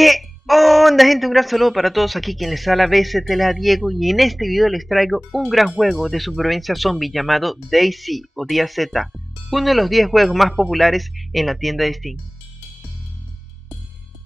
¿Qué onda gente? Un gran saludo para todos aquí quien les habla BCTLA Diego y en este video les traigo un gran juego de supervivencia zombie llamado DayZ o Día Z, uno de los 10 juegos más populares en la tienda de Steam.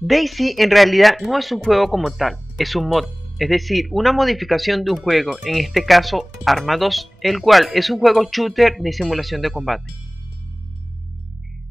DayZ en realidad no es un juego como tal, es un mod, es decir, una modificación de un juego, en este caso Arma 2, el cual es un juego shooter de simulación de combate.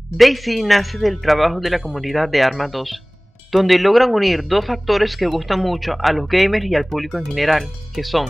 DayZ nace del trabajo de la comunidad de Arma 2, donde logran unir dos factores que gustan mucho a los gamers y al público en general, que son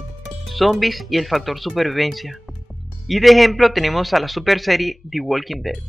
zombies y el factor supervivencia. Y de ejemplo tenemos a la super serie The Walking Dead.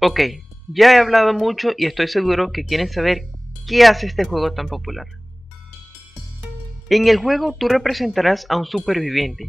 Ok, ya he hablado mucho y estoy seguro que quieren saber qué hace este juego tan popular. En el juego tú representarás a un superviviente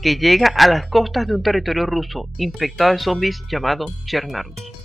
que llega a las costas de un territorio ruso infectado de zombies llamado Chernarus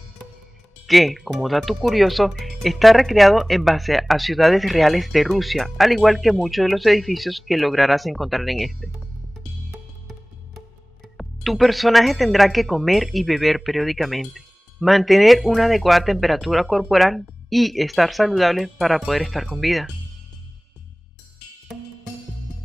que, como dato curioso, está recreado en base a ciudades reales de Rusia, al igual que muchos de los edificios que lograrás encontrar en este. Tu personaje tendrá que comer y beber periódicamente, mantener una adecuada temperatura corporal y estar saludable para poder estar con vida.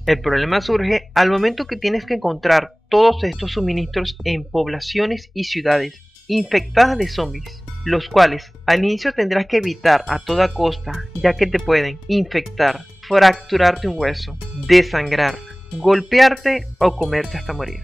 El problema surge al momento que tienes que encontrar todos estos suministros en poblaciones y ciudades infectadas de zombies los cuales al inicio tendrás que evitar a toda costa ya que te pueden infectar, fracturarte un hueso, desangrar, golpearte o comerte hasta morir.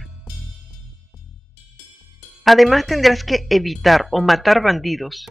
Además tendrás que evitar o matar bandidos,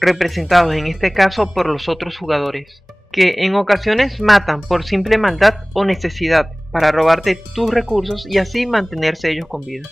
representados en este caso por los otros jugadores, que en ocasiones matan por simple maldad o necesidad para robarte tus recursos y así mantenerse ellos con vida.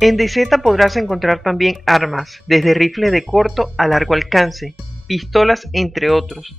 En DZ podrás encontrar también armas, desde rifles de corto a largo alcance, pistolas entre otros,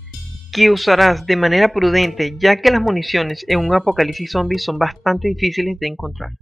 que usarás de manera prudente ya que las municiones en un apocalipsis zombie son bastante difíciles de encontrar.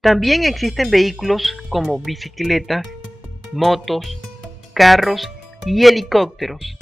También existen vehículos como bicicletas, motos, carros y helicópteros,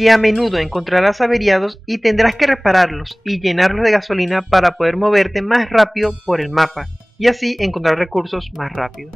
que a menudo encontrarás averiados y tendrás que repararlos y llenarlos de gasolina para poder moverte más rápido por el mapa y así encontrar recursos más rápido.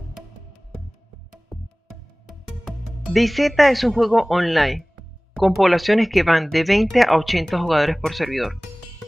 DayZ es un juego online, con poblaciones que van de 20 a 80 jugadores por servidor,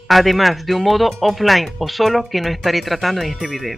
además de un modo offline o solo que no estaré tratando en este video.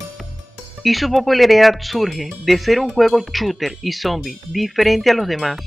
Y su popularidad surge de ser un juego shooter y zombie diferente a los demás,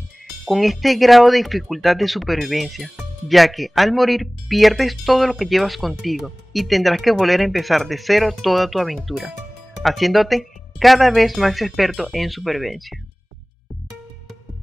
con este grado de dificultad de supervivencia, ya que al morir pierdes todo lo que llevas contigo y tendrás que volver a empezar de cero toda tu aventura, haciéndote cada vez más experto en supervivencia.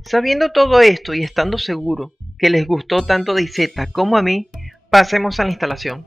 Sabiendo todo esto y estando seguro que les gustó tanto DayZ como a mí, pasemos a la instalación.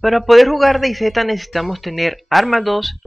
Para poder jugar DayZ necesitamos tener Arma 2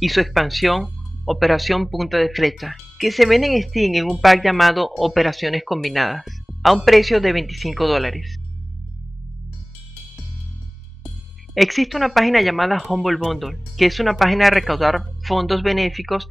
y su expansión Operación Punta de Flecha, que se vende en Steam en un pack llamado Operaciones Combinadas, a un precio de 25 dólares. Existe una página llamada Humble Bundle, que es una página de recaudar fondos benéficos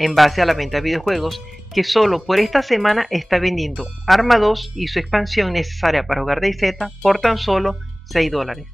en base a la venta de videojuegos, que solo por esta semana está vendiendo Arma 2 y su expansión necesaria para jugar Z por tan solo 6 dólares.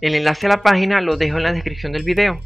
El enlace a la página lo dejo en la descripción del video.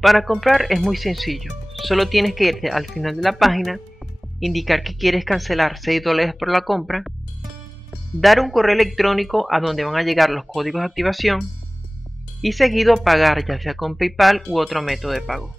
Para comprar es muy sencillo, solo tienes que irte al final de la página, indicar que quieres cancelar 6 dólares por la compra, dar un correo electrónico a donde van a llegar los códigos de activación y seguido pagar ya sea con PayPal u otro método de pago.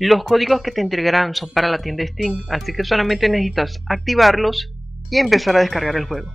Los códigos que te entregarán son para la tienda Steam, así que solamente necesitas activarlos y empezar a descargar el juego.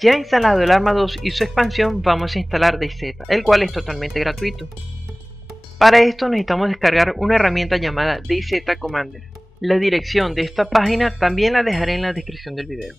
Ya instalado el Arma 2 y su expansión, vamos a instalar DayZ, el cual es totalmente gratuito. Para esto necesitamos descargar una herramienta llamada DayZ Commander. La dirección de esta página también la dejaré en la descripción del video.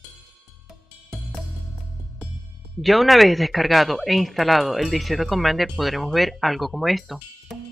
Ya una vez descargado e instalado el DayZ Commander podremos ver algo como esto.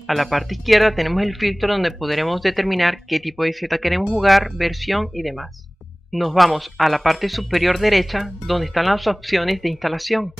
A la parte izquierda tenemos el filtro donde podremos determinar qué tipo de Z queremos jugar, versión y demás. Nos vamos a la parte superior derecha donde están las opciones de instalación.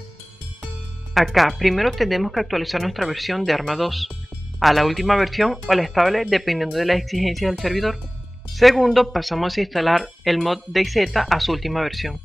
Acá primero tendremos que actualizar nuestra versión de Arma 2 a la última versión o la estable dependiendo de las exigencias del servidor. Segundo, pasamos a instalar el mod DayZ a su última versión.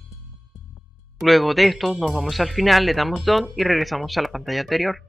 Luego de esto nos vamos al final, le damos done y regresamos a la pantalla anterior.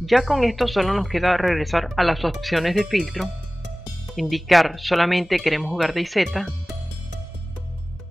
Ya con esto solo nos queda regresar a las opciones de filtro, indicar solamente queremos jugar DayZ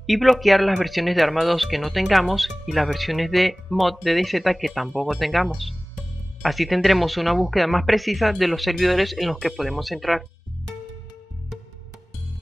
y bloquear las versiones de Arma 2 que no tengamos y las versiones de mod de DayZ que tampoco tengamos. Así tendremos una búsqueda más precisa de los servidores en los que podemos entrar.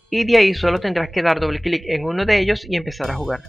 Y de ahí solo tendrás que dar doble clic en uno de ellos y empezar a jugar.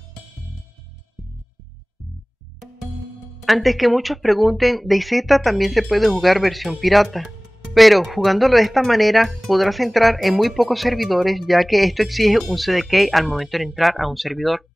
Antes que muchos pregunten, DayZ también se puede jugar versión pirata, pero jugándolo de esta manera podrás entrar en muy pocos servidores ya que esto exige un CDK al momento de entrar a un servidor.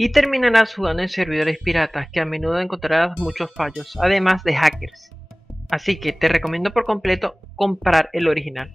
Y terminarás jugando en servidores piratas que a menudo encontrarás muchos fallos, además de hackers. Así que te recomiendo por completo comprar el original.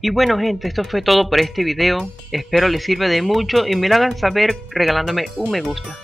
Y bueno gente, esto fue todo por este video, espero les sirva de mucho y me lo hagan saber regalándome un me gusta.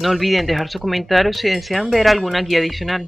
No olviden dejar sus comentarios si desean ver alguna guía adicional.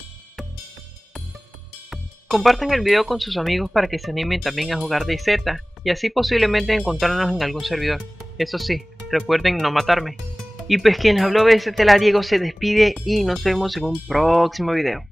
Compartan el video con sus amigos para que se animen también a jugar DayZ y así posiblemente encontrarnos en algún servidor. Eso sí, recuerden no matarme. Y pues quien habló la Diego se despide y nos vemos en un próximo video.